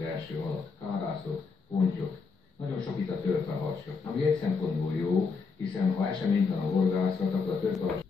első alap, kárászok, pontyok, nagyon sok itt a törpeharcska, ami egy szempontból jó, hiszen ha eseménytelen a horgászat, akkor a törpeharcska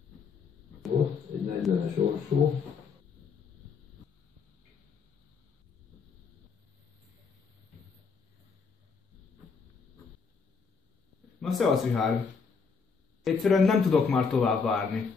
Ott egy 40-es orsó. Na szevasz Richard. Egyszerűen nem tudok már tovább várni.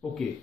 Oké. Okay.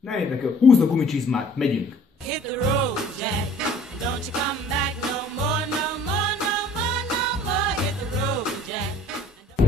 Nem érdekel, húzd a gumicsizmát, megyünk. Hit the road, Jack. Don't you come back no more, no more, no more, no more. Hit the road, Jack.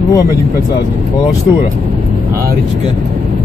Hol megyünk pecázni? Balastóra? Áricske.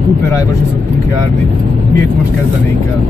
Kuperájba se szoktunk járni. Miért most kezdenénk el?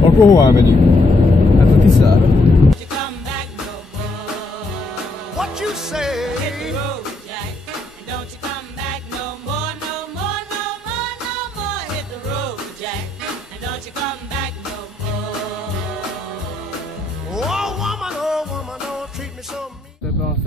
Akkor hová megyünk?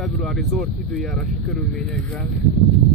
Februári zord időjárási körülményekben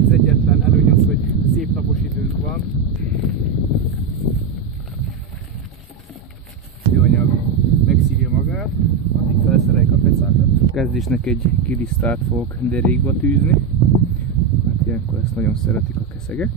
az egyetlen előny az, hogy szép napos időnk van. Műanyag megszívja magát, addig felszereljük a pecákat. Kezdésnek egy gilisztát fogok derékba tűzni, mert ilyenkor ezt nagyon szeretik a keszegek.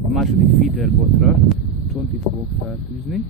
A második feeder botra csontit fogok feltűzni.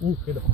Uh, például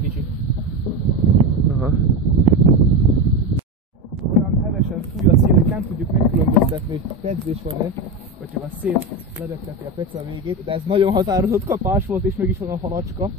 megkülönböztetni, hogy pedzés van-e, vagy csak a szél ledögteti a peca végét, de ez nagyon határozott kapás volt, és mégis van a halacska,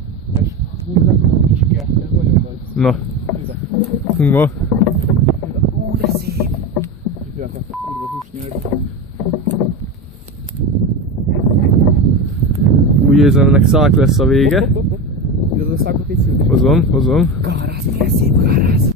és hogy kicsike, ez nagyon nagy. Na, Ide, na. Ú, de szép! A kurva húsnyőr. Úgy érzem, ennek szák lesz a vége. A. Hozom, hozom. Kárász, milyen szép kárász!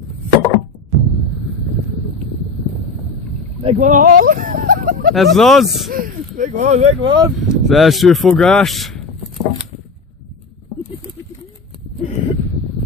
Megvan a hal! Ez az! Megvan, megvan! Az első fogás.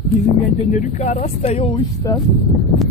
Nézzük milyen gyönyörű kárász, te jó Isten!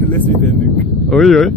Lesz mit ennünk. Ujjaj.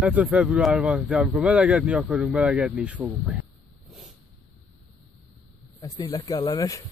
Hát a február van, de amikor melegedni akarunk, melegedni is fogunk. Ez tényleg kellemes.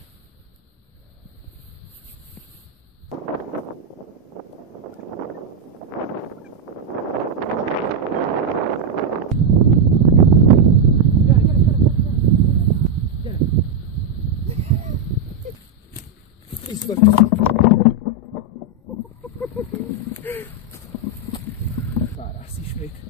Ismét.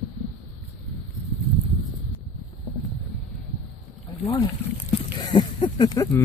Van?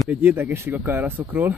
Egy érdekesség a káraszokról,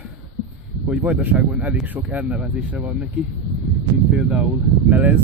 hogy Vajdaságban elég sok elnevezése van neki, mint például Melez,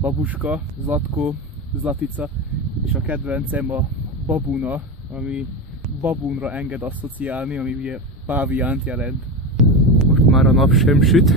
Babuska, Zlatko, Zlatica, és a kedvencem a Babuna, ami babunra enged asszociálni, ami ugye páviánt jelent. Most már a nap sem süt,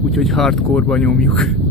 úgyhogy hardcore-ba nyomjuk.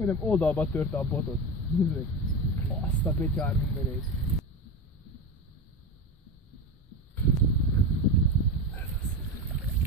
Majdnem oldalba törte a botot. Nézzük. Azt a betyár mindenét.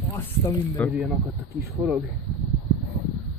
Azt a minden ilyen akadt a kis forog.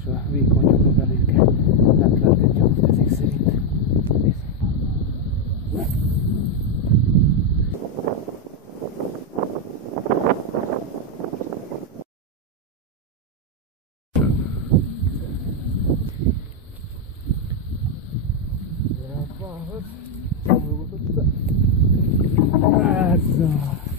És a vékonyabb belőke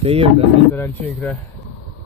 De érdemi szerencsénkre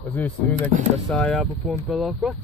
az ősz őnek is a szájába pont belakadt.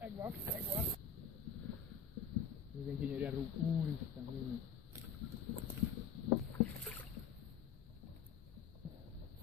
Megvan, megvan. Milyen gyönyörűen rúg. Úristen, milyen.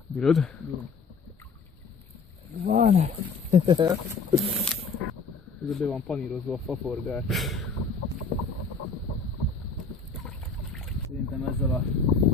Bírod? Van! Ez be van panírozva a faforgás. A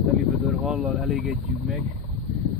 telivödör hal nyarallal elégedjünk meg,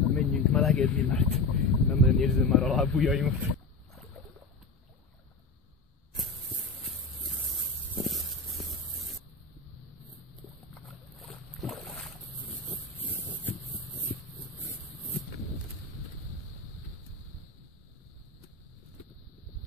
hát menjünk melegedni, mert nem nagyon érzem már a lábujjaimat.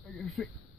Egészség. Nem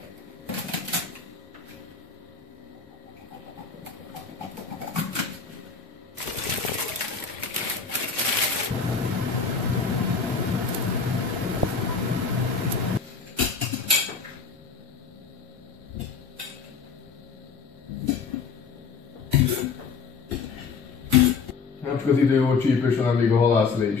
annak közidő volt csípős, o a halászlés.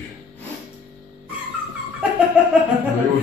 Na jó,